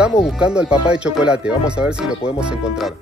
Estamos buscando al papá de chocolate, vamos a ver si lo podemos encontrar.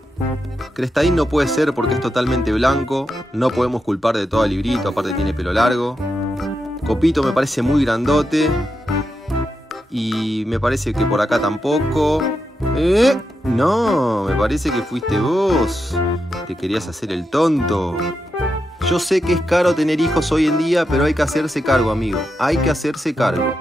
Crestaín no puede ser porque es totalmente blanco, no podemos culpar de todo el librito, aparte tiene pelo largo. Copito me parece muy grandote y me parece que por acá tampoco. ¿Eh? No, me parece que fuiste vos. Te querías hacer el tonto. Yo sé que es caro tener hijos hoy en día, pero hay que hacerse cargo, amigo. Hay que hacerse cargo.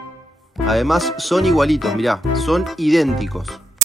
Además, son igualitos, mirá, son idénticos.